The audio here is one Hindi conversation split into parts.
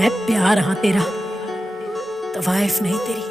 है प्यार हाँ तेरा। तवायफ नहीं तेरी।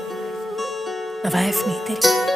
तवायफ नहीं तेरी।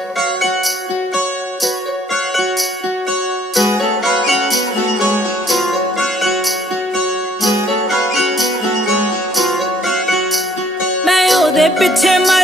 पीछे मार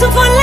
so for.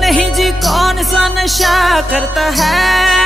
नहीं जी कौन सा नशा करता है?